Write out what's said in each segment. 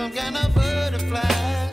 some kind of butterfly.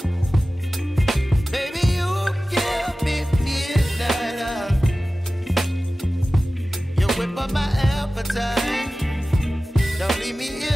Baby, you give me. You whip up my appetite. Don't leave me.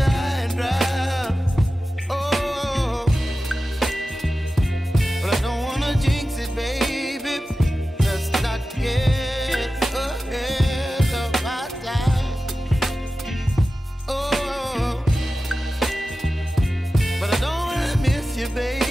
but I don't really miss you, baby.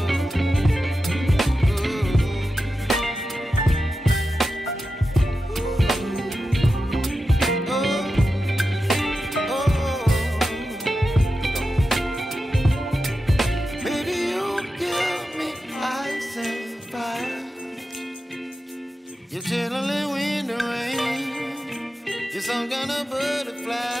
You're chilling in the rain. You're some kind of butterfly.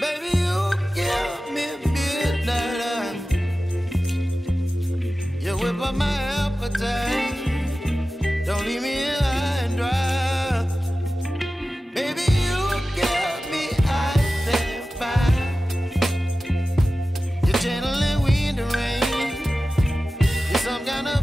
Baby, you give me midnight. Eye. You whip up my appetite. Don't leave me high and dry. some kind of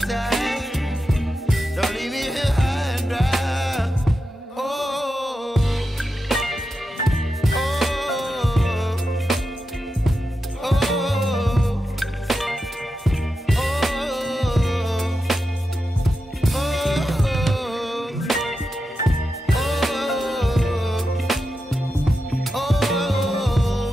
time.